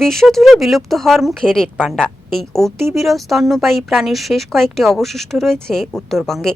বিশ্বজুড়ে বিলুপ্ত হওয়ার মুখে রেড পান্ডা। এই অতি বিরল স্তন্যপায়ী প্রাণীর শেষ কয়েকটি অবশিষ্ট রয়েছে উত্তরবঙ্গে।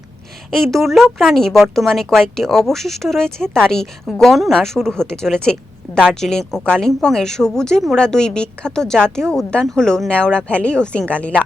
এই দুর্লভ প্রাণী বর্তমানে কয়েকটি অবশিষ্ট রয়েছে, তারই গণনা শুরু হতে চলেছে। দার্জিলিং ও কালিম্পংয়ের সবুজে মোড়া দুই বিখ্যাত জাতীয় উদ্যান হল নেওড়া ভ্যালি ও সিঙ্গালীলা।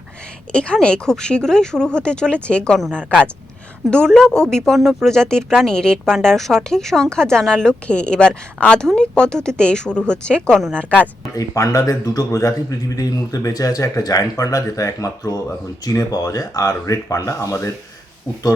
এখানে খুব শীঘ্রই শুরু হতে চলেছে গণনার কাজ। দুর্লভ ও বিপন্ন প্রজাতির প্রাণী রেড পান্ডার সঠিক সংখ্যা জানার লক্ষ্যে এবার আধুনিক পদ্ধতিতে শুরু হচ্ছে গণনার কাজ। এই পান্ডাদের দুটো প্রজাতি পৃথিবীতে এই মুহূর্তে বেঁচে আছে, একটা জায়ান্ট পান্ডা, যেটা একমাত্র এখন চীনে পাওয়া যায়, আর রেড পান্ডা, আমাদের উত্তর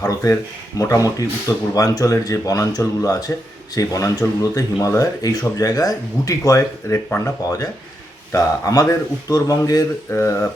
ভারতের মোটামুটি উত্তর পূর্বাঞ্চলের যে বনাঞ্চলগুলো আছে, সেই বনাঞ্চলগুলোতে হিমালয়ের এই সব জায়গায় গুটি কয়েক রেড পান্ডা পাওয়া যায়। তা আমাদের উত্তরবঙ্গের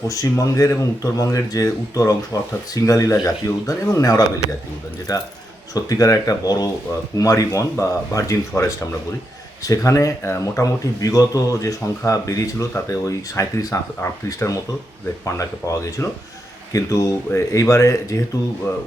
পশ্চিমবঙ্গের এবং উত্তরবঙ্গের যে উত্তর অংশ অর্থাৎ সিঙ্গালীলা জাতীয় উদ্যান এবং নেওড়াবেলি জাতীয় উদ্যান, যেটা সত্যিকারের একটা বড় কুমারী বন বা ভার্জিন ফরেস্ট আমরা বলি, সেখানে মোটামুটি বিগত যে সংখ্যা বেরিয়েছিল তাতে ওই সাঁত্রিশ আটত্রিশটার মতো রেড পান্ডাকে পাওয়া গেছিল কিন্তু এইবারে যেহেতু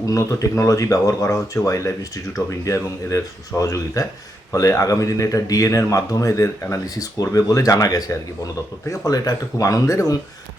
উন্নত টেকনোলজি ব্যবহার করা হচ্ছে Wild Life Institute of India এবং এদের সহযোগিতায় ফলে আগামী দিনে এটা ডিএনএর মাধ্যমে এদের অ্যানালিসিস করবে বলে জানা গেছে আর কি বন দপ্তর থেকে। ফলে এটা একটা খুব আনন্দের এবং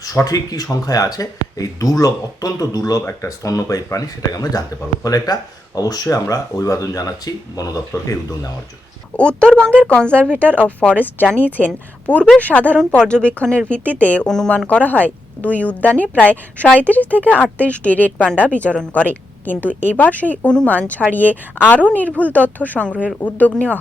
সঠিক কী সংখ্যায় আছে, এই দুর্লভ, অত্যন্ত দুর্লভ একটা স্তন্যপায়ী প্রাণী সেটাকে আমরা জানতে পারব। ফলে একটা অবশ্যই আমরা অভিবাদন জানাচ্ছি বন দপ্তরকে এই উদ্যোগ নেওয়ার জন্য। উত্তরবঙ্গের কনজারভেটর অফ ফরেস্ট জানিয়েছেন, পূর্বের সাধারণ পর্যবেক্ষণের ভিত্তিতে অনুমান করা হয়, দুই উদ্যানে প্রায় সাঁত্রিশ থেকে আটত্রিশটি রেড পান্ডা বিচরণ করে। কিন্তু এবার সেই অনুমান ছাড়িয়ে আরও নির্ভুল তথ্য সংগ্রহের उद्योग নেওয়া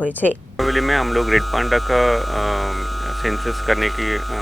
হয়েছে वैली में हम लोग रेड पांडा का सेंसस करने की अ,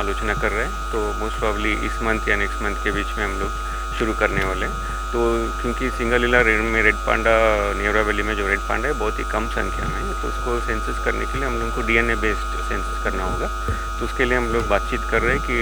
आलोचना कर रहे हैं तो मोस्ट प्रॉब्ली इस मंथ या नेक्स्ट मंथ के बीच में हम लोग शुरू करने वाले हैं तो क्योंकि सिंगलीला रेड में रेड पांडा नेवरा वैली में जो रेड पांडा है बहुत ही कम संख्या में है तो उसको सेंसस करने के लिए हम लोग को डीएनए बेस्ड सेंसस करना होगा तो उसके लिए हम लोग बातचीत कर रहे हैं कि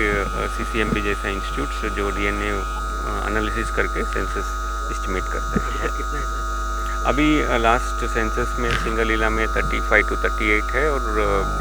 सी जैसा इंस्टीट्यूट जो डीएनए एनालिसिस करके सेंसस एस्टिमेट करते हैं। अभी लास्ट सेंसस में सिंगल इला में 35 टू 38 है और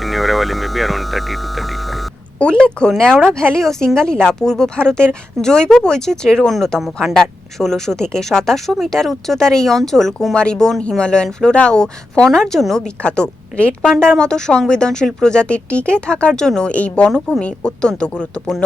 न्योरा वाले में भी अराउंड 30 टू 35 উল্লেখ্য নেওড়া ভ্যালি ও সিঙ্গালীলা পূর্ব ভারতের জৈব বৈচিত্র্যের অন্যতম ভাণ্ডার। ষোলোশো থেকে সাতাশশো মিটার উচ্চতার এই অঞ্চল কুমারী বন, হিমালয়ান ফ্লোরা ও ফনার জন্য বিখ্যাত। রেড পান্ডার মতো সংবেদনশীল প্রজাতির টিকে থাকার জন্য এই বনভূমি অত্যন্ত গুরুত্বপূর্ণ।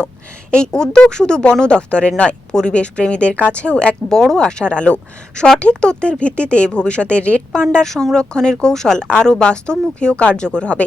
এই উদ্যোগ শুধু বন দফতরের নয়, পরিবেশ প্রেমীদের কাছেও এক বড় আশার আলো। সঠিক তথ্যের ভিত্তিতে ভবিষ্যতে রেড পান্ডার সংরক্ষণের কৌশল আরও বাস্তবমুখী ও কার্যকর হবে।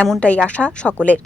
এমনটাই আশা সকলের।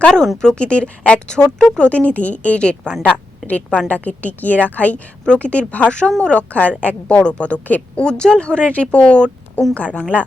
কারণ প্রকৃতির এক ছোট্ট প্রতিনিধি এই রেড পান্ডা। রেড পান্ডাকে টিকিয়ে রাখাই প্রকৃতির ভারসাম্য রক্ষার এক বড় পদক্ষেপ। উজ্জ্বল হরের রিপোর্ট, ওঙ্কার বাংলা।